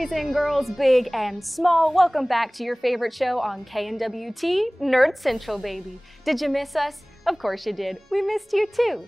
boys and girls, big and small, welcome back to your favorite show on KNWT, Nerd Central, baby. Did you miss us? Of course you did. We missed you too.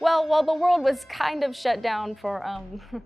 Well, while the world was kind of shut down for, um,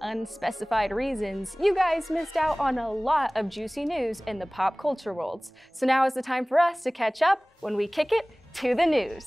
unspecified reasons, you guys missed out on a lot of juicy news in the pop culture worlds. So now is the time for us to catch up when we kick it to the news.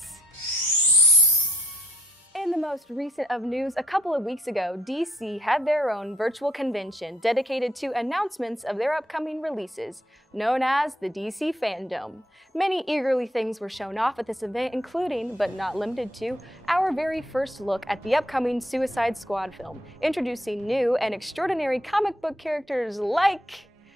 In the most recent of news, a couple of weeks ago, DC had their own virtual convention dedicated to announcements of their upcoming releases, known as the DC Fandom. Many eagerly things were shown off at this event, including, but not limited to, our very first look at the upcoming Suicide Squad film, introducing new and extraordinary comic book characters like.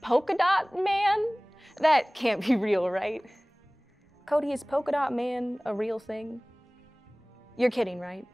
Polka Dot Man? That can't be real, right? Cody, is Polka Dot Man a real thing? You're kidding, right?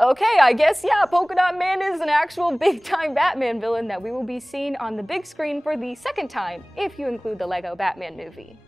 Okay, I guess, yeah, Polka Dot Man is an actual big time Batman villain that we will be seeing on the big screen for the second time, if you include the Lego Batman movie.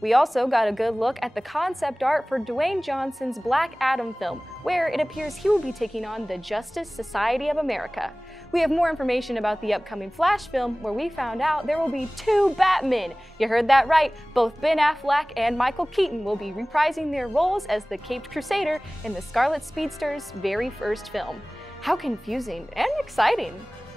We also got a good look at the concept art for Dwayne Johnson's Black Adam film, where it appears he will be taking on the Justice Society of America. We have more information about the upcoming Flash film, where we found out there will be two Batmen. You heard that right, both Ben Affleck and Michael Keaton will be reprising their roles as the Caped Crusader in the Scarlet Speedster's very first film. How confusing and exciting!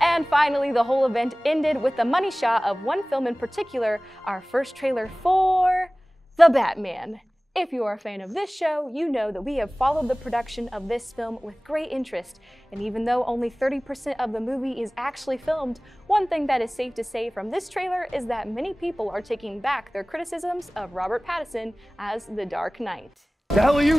And finally, the whole event ended with the money shot of one film in particular, our first trailer for The Batman. If you are a fan of this show, you know that we have followed the production of this film with great interest. And even though only 30% of the movie is actually filmed, one thing that is safe to say from this trailer is that many people are taking back their criticisms of Robert Pattinson as the Dark Knight. The hell are you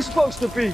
supposed to be?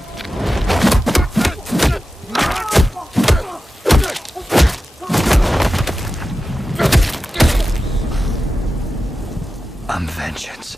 Vengeance.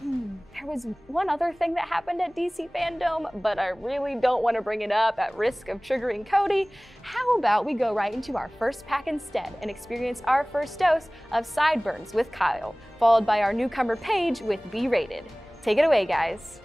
Hmm, there was one other thing that happened at DC Fandom, but I really don't want to bring it up at risk of triggering Cody. How about we go right into our first pack instead and experience our first dose of Sideburns with Kyle, followed by our newcomer Paige with B Rated. Take it away, guys.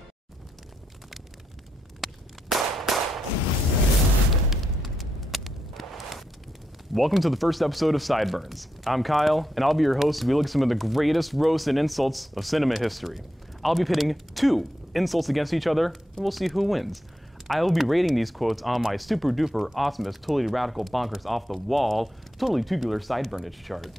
Welcome to the first episode of Sideburns. I'm Kyle, and I'll be your host as we look at some of the greatest roasts and insults of cinema history. I'll be pitting two insults against each other, and we'll see who wins. I will be rating these quotes on my super duper awesomest, totally radical bonkers off the wall, totally tubular sideburnage chart.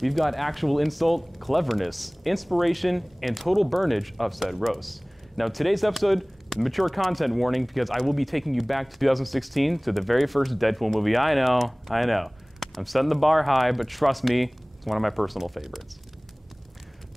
We've got actual insult, cleverness, inspiration, and total burnage of said roasts. Now, today's episode mature content warning because I will be taking you back to 2016 to the very first Deadpool movie. I know, I know. I'm setting the bar high, but trust me, it's one of my personal favorites.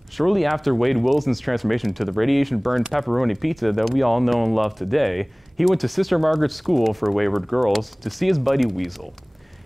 Shortly after Wade Wilson's transformation to the radiation burned pepperoni pizza that we all know and love today, he went to Sister Margaret's School for Wayward Girls to see his buddy Weasel.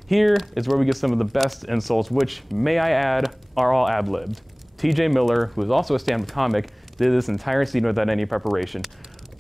Here is where we get some of the best insults, which, may I add, are all ad libbed. TJ Miller, who is also a stand up comic, did this entire scene without any preparation.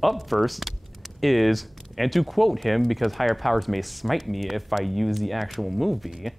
Up first is, and to quote him, because higher powers may smite me if I use the actual movie,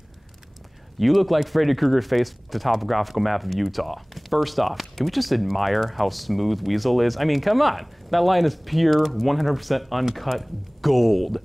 you look like Freddy Krueger faced the topographical map of Utah. First off, can we just admire how smooth Weasel is? I mean, come on. That line is pure, 100% uncut gold.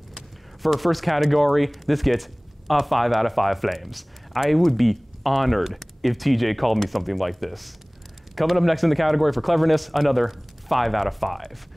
For first category, this gets a 5 out of 5 flames. I would be honored if TJ called me something like this. Coming up next in the category for cleverness, another 5 out of 5.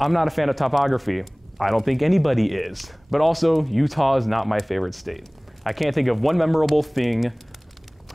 I'm not a fan of topography. I don't think anybody is. But also, Utah is not my favorite state. I can't think of one memorable thing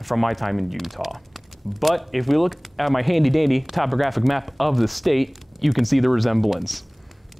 from my time in Utah. But if we look at my handy dandy topographic map of the state, you can see the resemblance.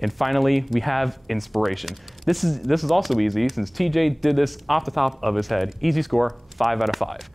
And finally, we have inspiration. This is, this is also easy since TJ did this off the top of his head. Easy score, 5 out of 5.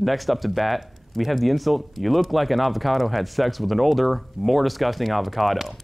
Next up to bat, we have the insult, you look like an avocado had sex with an older, more disgusting avocado.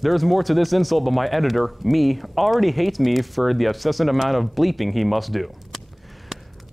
There's more to this insult, but my editor, me, already hates me for the obsessive amount of bleeping he must do.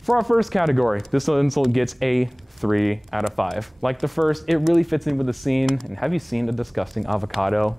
For our first category, this insult gets a 3 out of 5. Like the first, it really fits in with the scene, and have you seen a disgusting avocado?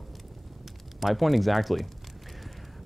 My point exactly.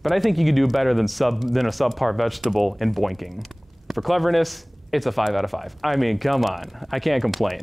But I think you could do better than, sub, than a subpar vegetable and boinking. For cleverness, it's a 5 out of 5. I mean, come on, I can't complain.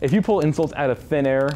If you pull insults out of thin air,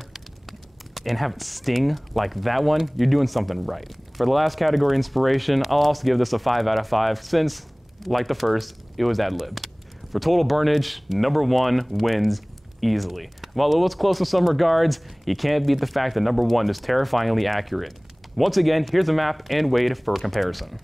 and have it sting like that one, you're doing something right. For the last category, inspiration, I'll also give this a 5 out of 5 since, like the first, it was ad-libbed. For total burnage, number one wins easily. While it was close in some regards, you can't beat the fact that number one is terrifyingly accurate. Once again, here's a map and Wade for comparison.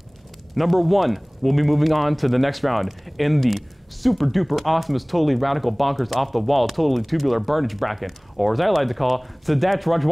Number one, we'll be moving on to the next round in the super duper awesome is totally radical bonkers off the wall, totally tubular burnage bracket, or as I like to call, it, Sadat Raj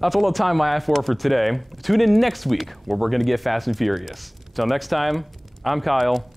That's all the time I have for for today. Tune in next week where we're gonna get fast and furious. Till next time, I'm Kyle.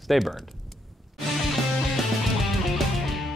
Stay burned.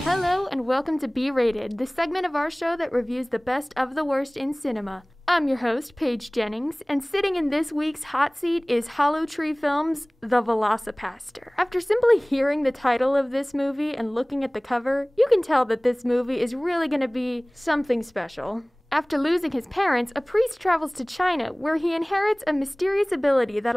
Hello and welcome to B Rated, the segment of our show that reviews the best of the worst in cinema. I'm your host, Paige Jennings, and sitting in this week's hot seat is Hollow Tree Films' The VelociPastor. After simply hearing the title of this movie and looking at the cover, you can tell that this movie is really going to be something special. After losing his parents, a priest travels to China where he inherits a mysterious ability that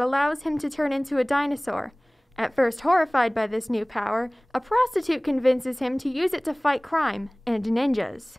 allows him to turn into a dinosaur. At first horrified by this new power, a prostitute convinces him to use it to fight crime and ninjas.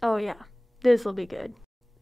Oh, yeah, this'll be good.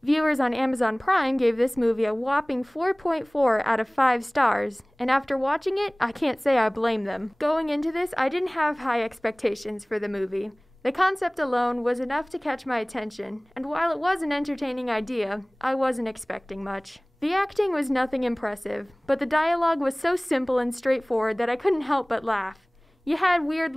Viewers on Amazon Prime gave this movie a whopping 4.4 out of 5 stars, and after watching it, I can't say I blame them. Going into this, I didn't have high expectations for the movie. The concept alone was enough to catch my attention, and while it was an entertaining idea, I wasn't expecting much. The acting was nothing impressive, but the dialogue was so simple and straightforward that I couldn't help but laugh. You had weird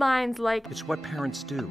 lines like, It's what parents do.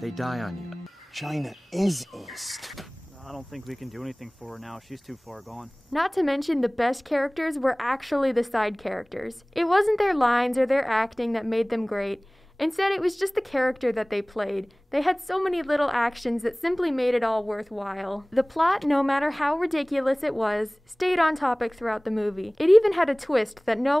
They die on you. China is East. I don't think we can do anything for her now. She's too far gone. Not to mention the best characters were actually the side characters. It wasn't their lines or their acting that made them great. Instead, it was just the character that they played. They had so many little actions that simply made it all worthwhile. The plot, no matter how ridiculous it was, stayed on topic throughout the movie. It even had a twist that no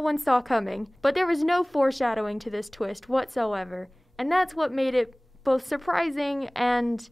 one saw coming, but there was no foreshadowing to this twist whatsoever. And that's what made it both surprising and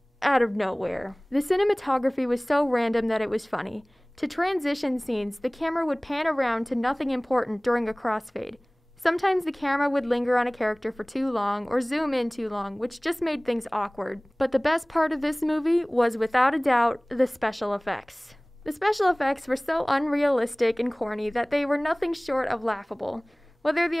out of nowhere. The cinematography was so random that it was funny. To transition scenes, the camera would pan around to nothing important during a crossfade. Sometimes the camera would linger on a character for too long or zoom in too long, which just made things awkward. But the best part of this movie was without a doubt the special effects. The special effects were so unrealistic and corny that they were nothing short of laughable. Whether the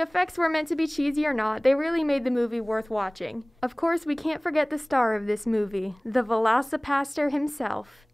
effects were meant to be cheesy or not, they really made the movie worth watching. Of course, we can't forget the star of this movie, the VelociPastor himself.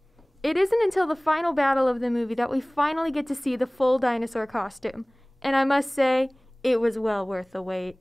It isn't until the final battle of the movie that we finally get to see the full dinosaur costume, and I must say, it was well worth the wait.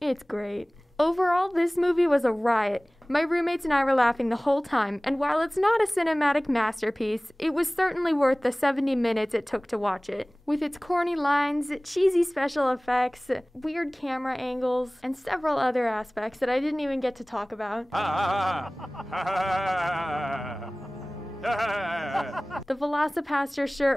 It's great. Overall, this movie was a riot. My roommates and I were laughing the whole time, and while it's not a cinematic masterpiece, it was certainly worth the 70 minutes it took to watch it. With its corny lines, cheesy special effects, weird camera angles, and several other aspects that I didn't even get to talk about. the VelociPastor sure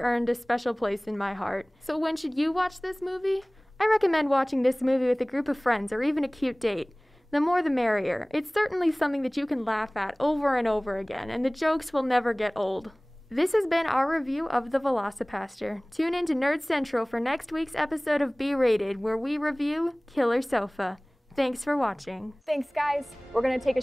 earned a special place in my heart. So when should you watch this movie? I recommend watching this movie with a group of friends or even a cute date. The more the merrier. It's certainly something that you can laugh at over and over again, and the jokes will never get old. This has been our review of The VelociPastor. Tune in to Nerd Central for next week's episode of B Rated, where we review Killer Sofa. Thanks for watching. Thanks, guys. We're going to take a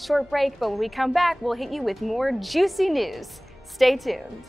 short break, but when we come back, we'll hit you with more juicy news. Stay tuned.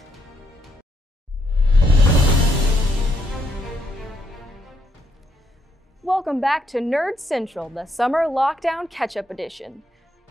Welcome back to Nerd Central, the Summer Lockdown Catch Up Edition.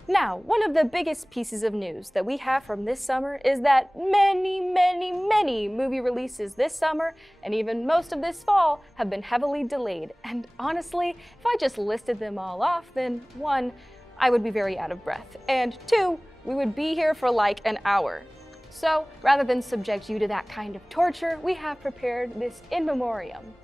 Now, one of the biggest pieces of news that we have from this summer is that many, many, many movie releases this summer and even most of this fall have been heavily delayed. And honestly, if I just listed them all off, then one, I would be very out of breath, and two, we would be here for like an hour. So, rather than subject you to that kind of torture, we have prepared this in memoriam.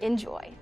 Enjoy.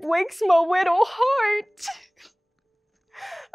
It breaks my little heart.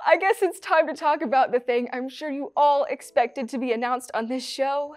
I guess it's time to talk about the thing I'm sure you all expected to be announced on this show.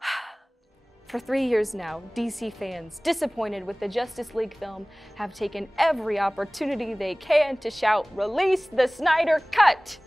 For three years now, DC fans, disappointed with the Justice League film, have taken every opportunity they can to shout, Release the Snyder Cut!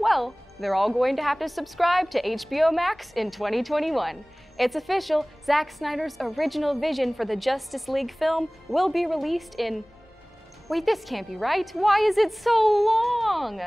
Well, they're all going to have to subscribe to HBO Max in 2021. It's official, Zack Snyder's original vision for the Justice League film will be released in. Wait, this can't be right. Why is it so long?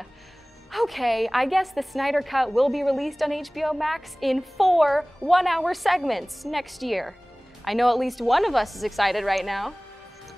Okay, I guess the Snyder Cut will be released on HBO Max in four one hour segments next year. I know at least one of us is excited right now.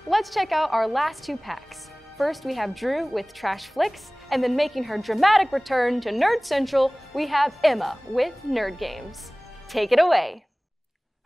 Let's check out our last two packs. First, we have Drew with Trash Flicks, and then making her dramatic return to Nerd Central, we have Emma with Nerd Games. Take it away.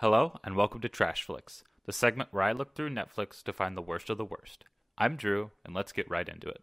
Hello, and welcome to Trash Flicks, the segment where I look through Netflix to find the worst of the worst. I'm Drew, and let's get right into it.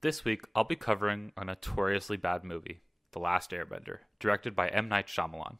This week, I'll be covering a notoriously bad movie, The Last Airbender, directed by M. Night Shyamalan.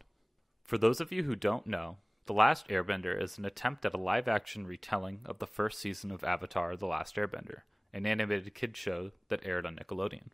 For those of you who don't know, The Last Airbender is an attempt at a live action retelling of the first season of Avatar The Last Airbender, an animated kids show that aired on Nickelodeon.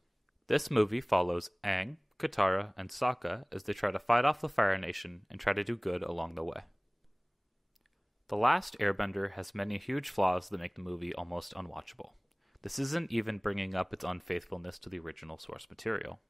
This movie follows Aang, Katara, and Sokka as they try to fight off the Fire Nation and try to do good along the way. The Last Airbender has many huge flaws that make the movie almost unwatchable. This isn't even bringing up its unfaithfulness to the original source material.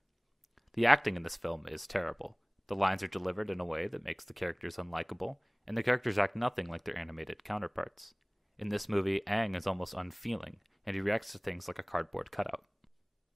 The acting in this film is terrible. The lines are delivered in a way that makes the characters unlikable, and the characters act nothing like their animated counterparts. In this movie, Aang is almost unfeeling, and he reacts to things like a cardboard cutout.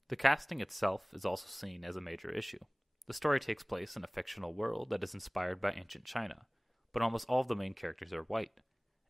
The casting itself is also seen as a major issue. The story takes place in a fictional world that is inspired by ancient China, but almost all of the main characters are white.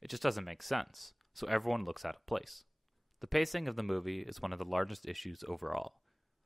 It just doesn't make sense, so everyone looks out of place. The pacing of the movie is one of the largest issues overall.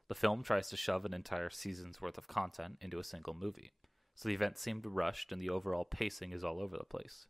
The film tries to shove an entire season's worth of content into a single movie, so the events seem rushed and the overall pacing is all over the place.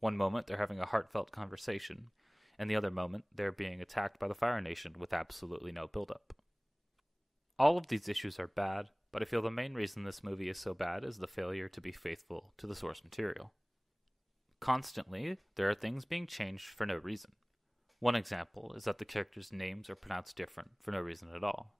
One moment they're having a heartfelt conversation, and the other moment they're being attacked by the Fire Nation with absolutely no buildup. All of these issues are bad, but I feel the main reason this movie is so bad is the failure to be faithful to the source material. Constantly, there are things being changed for no reason. One example is that the characters' names are pronounced different for no reason at all.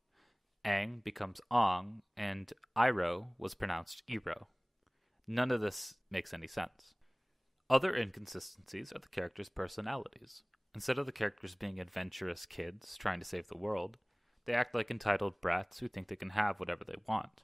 Aang becomes Ong, and Iro was pronounced Iro. None of this makes any sense. Other inconsistencies are the characters' personalities. Instead of the characters being adventurous kids trying to save the world, they act like entitled brats who think they can have whatever they want.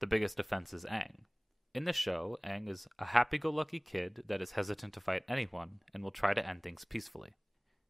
The biggest offense is Aang. In the show, Aang is a happy go lucky kid that is hesitant to fight anyone and will try to end things peacefully.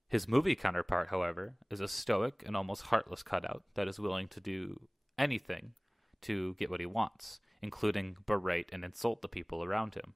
His movie counterpart, however, is a stoic and almost heartless cutout that is willing to do anything to get what he wants, including berate and insult the people around him.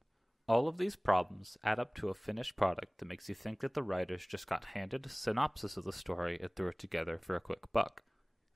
All of these problems add up to a finished product that makes you think that the writers just got handed a synopsis of the story and threw it together for a quick buck.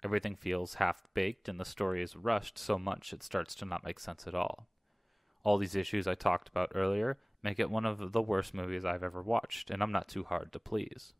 Everything feels half baked, and the story is rushed so much it starts to not make sense at all. All these issues I talked about earlier make it one of the worst movies I've ever watched, and I'm not too hard to please.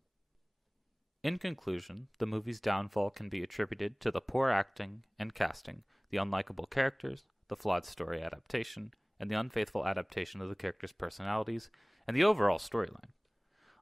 In conclusion, the movie's downfall can be attributed to the poor acting and casting, the unlikable characters, the flawed story adaptation, and the unfaithful adaptation of the characters' personalities, and the overall storyline.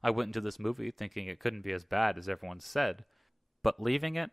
I went into this movie thinking it couldn't be as bad as everyone said, but leaving it,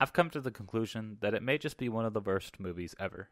I've come to the conclusion that it may just be one of the worst movies ever.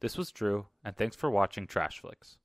This was Drew, and thanks for watching Trash Flicks.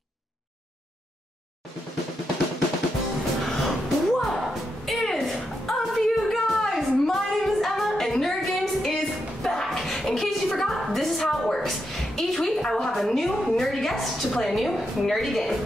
Nerdy guest to play a new nerdy game.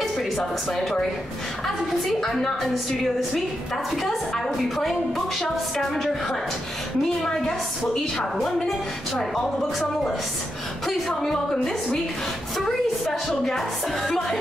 It's pretty self-explanatory. As you can see, I'm not in the studio this week. That's because I will be playing Bookshelf Scavenger Hunt. Me and my guests will each have one minute to find all the books on the list. Please help me welcome this week three special guests. My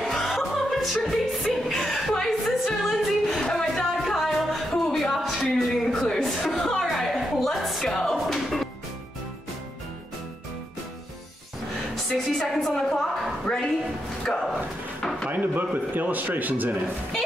mom, Tracy, my 60 seconds on the clock. Ready? Go. Find a book with illustrations in it. It is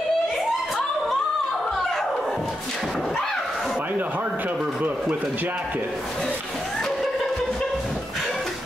Oh, Mom! Find a hardcover book with a jacket.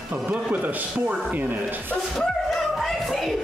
a book with a sport in it. Sport? No, Lexi.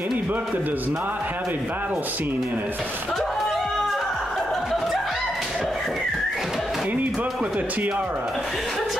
Any book that does not have a battle scene in it. Any book with a tiara. Wait,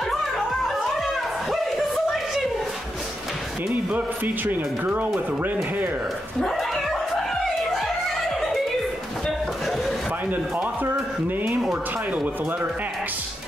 Any book featuring a girl with red hair. Find an author, name, or title with the letter X.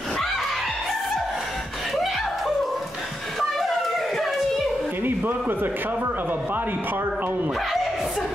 Any book with a cover of a body part only. Does that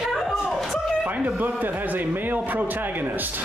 count? Find a book that has a male protagonist.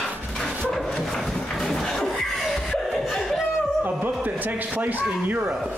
A book that takes place in Europe.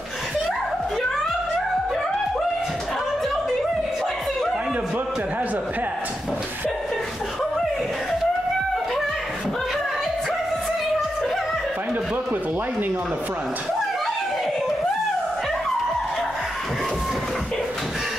Find a book that has a pet. oh wait, oh no, a pet, a pet. Kansas City has a pet. Find a book with lightning on the front.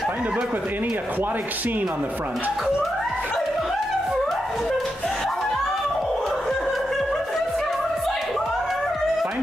Find a book with any aquatic scene on the front.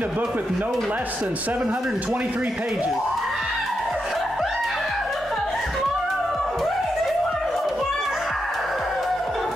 Find a book with no less than 723 pages.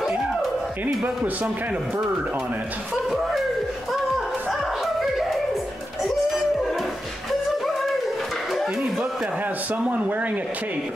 Any, any book with some kind of bird on it. Any book that has someone wearing a cape.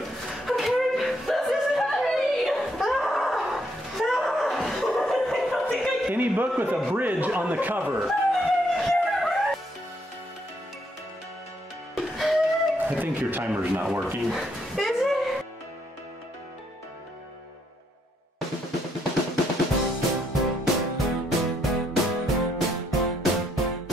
Any book with a bridge on the cover. I think your timer's not working. Is it?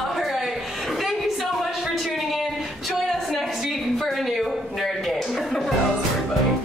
All right. Thank you so much for tuning in. Join us next week for a new nerd game. that was everybody.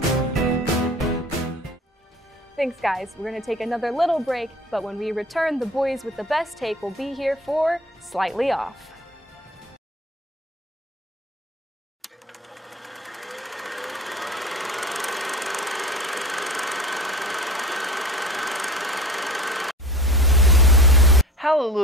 Thanks, guys. We're going to take another little break, but when we return, the boys with the best take will be here for Slightly Off.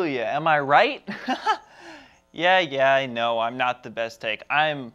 Hallelujah, am I right? yeah, yeah, I know, I'm not the best take. I'm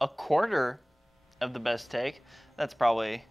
a quarter of the best take. That's probably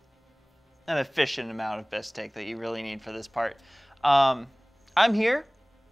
an efficient amount of best take that you really need for this part. Um, I'm here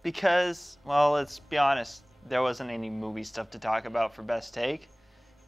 because, well, let's be honest, there wasn't any movie stuff to talk about for best take.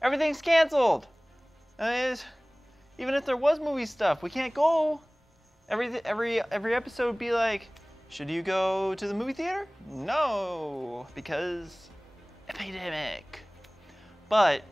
Everything's canceled. Uh, even if there was movie stuff, we can't go. Every every every episode would be like, should you go to the movie theater? No, because epidemic. But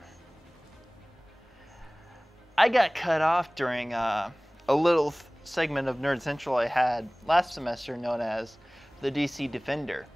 I got cut off during uh, a little segment of Nerd Central I had last semester known as the DC Defender.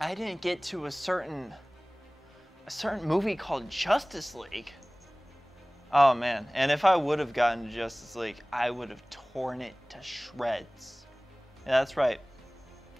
I didn't get to a certain a certain movie called Justice League. Oh man, and if I would have gotten Justice League, I would have torn it to shreds. Yeah, that's right.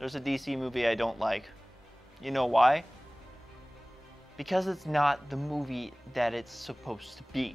There's a DC movie I don't like. You know why? Because it's not the movie that it's supposed to be.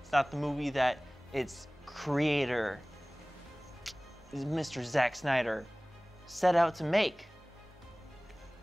It's not the movie that its creator, Mr. Zack Snyder, set out to make.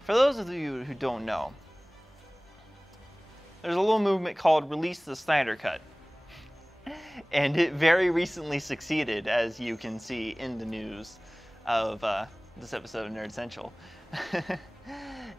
For those of you who don't know, there's a little movement called Release the Snyder Cut. And it very recently succeeded, as you can see in the news of uh, this episode of Nerd Central.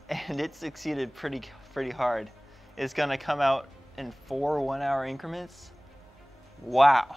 and it succeeded pretty pretty hard. It's gonna come out in four one-hour increments. Wow.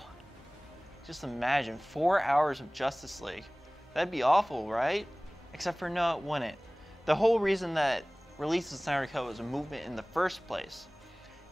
Just imagine four hours of Justice League. That'd be awful, right? Except for no, it wouldn't. The whole reason that Release the Snyder Cut was a movement in the first place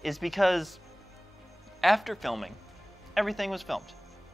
is because after filming, everything was filmed.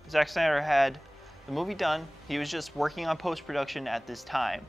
Zack Snyder had the movie done. He was just working on post production at this time.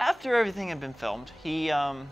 After everything had been filmed, he um,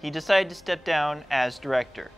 he decided to step down as director.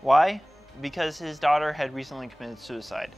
Why? Because his daughter had recently committed suicide.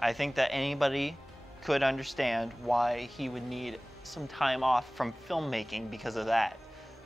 I think that anybody could understand why he would need some time off from filmmaking because of that.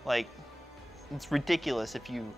Like, it's ridiculous if you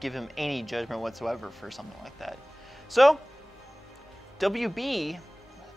give him any judgment whatsoever for something like that. So, WB,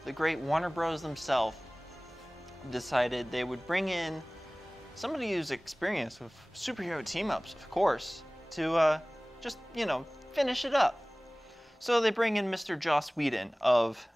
the great Warner Bros. themselves, decided they would bring in somebody who's experienced with superhero team ups, of course, to uh, just, you know, finish it up. So they bring in Mr. Joss Whedon of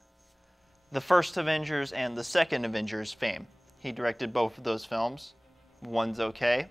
the first Avengers and the second Avengers fame. He directed both of those films. One's okay,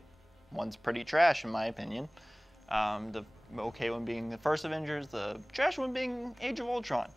one's pretty trash, in my opinion. Um, the okay one being the first Avengers, the trash one being Age of Ultron.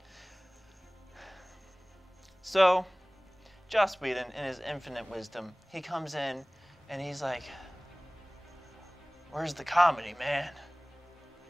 So, Joss Whedon, in his infinite wisdom, he comes in and he's like, Where's the comedy, man?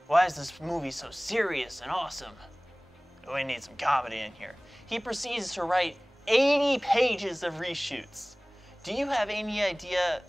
Why is this movie so serious and awesome? Oh, we need some comedy in here. He proceeds to write 80 pages of reshoots. Do you have any idea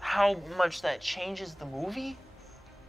how much that changes the movie?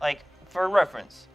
Like, for reference,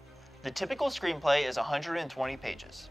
the typical screenplay is 120 pages.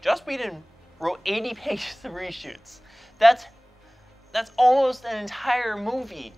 Joss Whedon wrote 80 pages of reshoots. That's that's almost an entire movie,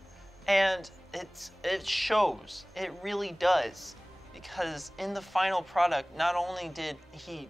and it's it shows. It really does, because in the final product, not only did he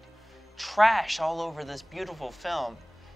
trash all over this beautiful film,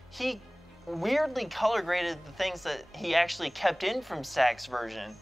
he weirdly color graded the things that he actually kept in from Zack's version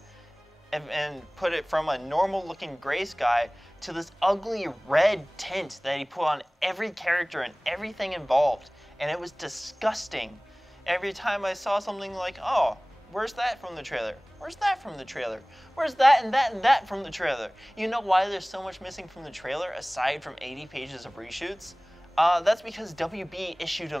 and, put it from a normal looking gray sky to this ugly red tint that he put on every character and everything involved. And it was disgusting. Every time I saw something like, oh, where's that from the trailer? Where's that from the trailer? Where's that and that and that from the trailer? You know why there's so much missing from the trailer aside from 80 pages of reshoots? Uh, that's because WB issued a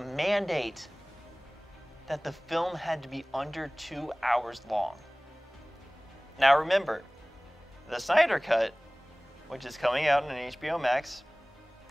mandate that the film had to be under two hours long. Now remember, the Snyder Cut, which is coming out on HBO Max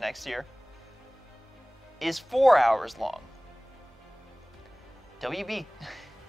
next year, is four hours long. WB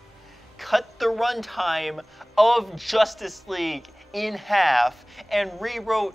cut the runtime of Justice League in half and rewrote,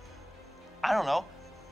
I don't know,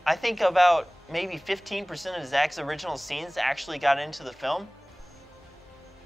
I think about maybe 15% of Zack's original scenes actually got into the film.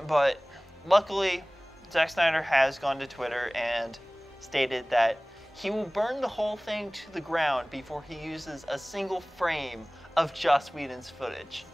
But luckily, Zack Snyder has gone to Twitter and stated that he will burn the whole thing to the ground before he uses a single frame of Joss Whedon's footage.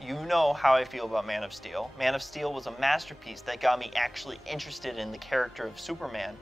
You know how I feel about Man of Steel. Man of Steel was a masterpiece that got me actually interested in the character of Superman,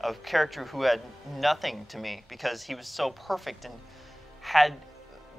a character who had nothing to me because he was so perfect and had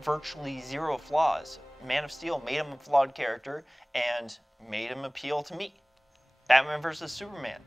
virtually zero flaws. Man of Steel made him a flawed character and made him appeal to me. Batman vs. Superman,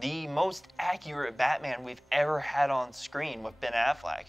the most accurate Batman we've ever had on screen with Ben Affleck.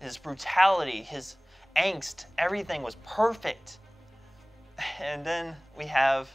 His brutality, his angst, everything was perfect. And then we have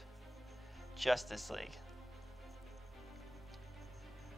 Justice League.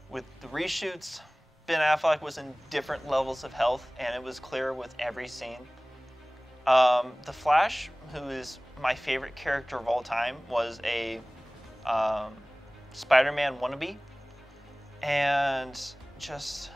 With the reshoots, Ben Affleck was in different levels of health, and it was clear with every scene. Um, the Flash, who is my favorite character of all time, was a um, Spider-Man wannabe, and just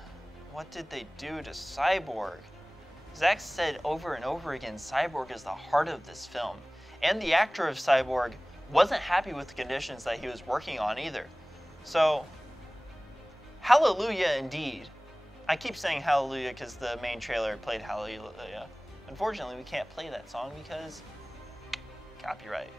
what did they do to Cyborg? Zack said over and over again, Cyborg is the heart of this film, and the actor of Cyborg wasn't happy with the conditions that he was working on either. So, hallelujah indeed. I keep saying hallelujah because the main trailer played hallelujah. Unfortunately, we can't play that song because copyright.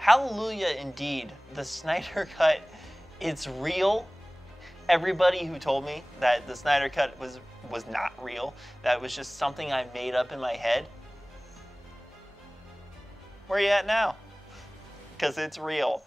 Hallelujah indeed. The Snyder Cut, it's real. Everybody who told me that the Snyder Cut was was not real, that was just something I made up in my head. Where you at now? Because it's real.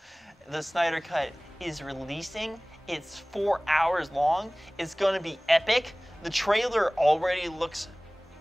The Snyder Cut is releasing. It's four hours long. It's going to be epic. The trailer already looks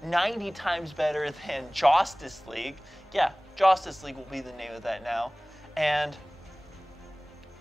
90 times better than Justice League. Yeah, Justice League will be the name of that now. And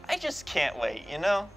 I just can't wait, you know?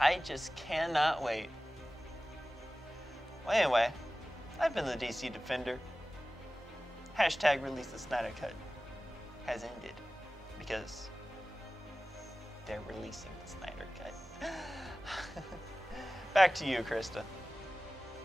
I just cannot wait. Well, anyway, I've been the DC Defender. Hashtag release the Snyder Cut has ended because they're releasing the Snyder Cut. Back to you, Krista.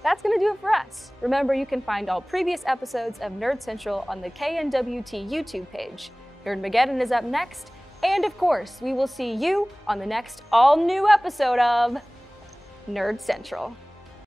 That's going to do it for us. Remember, you can find all previous episodes of Nerd Central on the KNWT YouTube page. Nerdmageddon is up next, and of course, we will see you on the next all new episode of Nerd Central.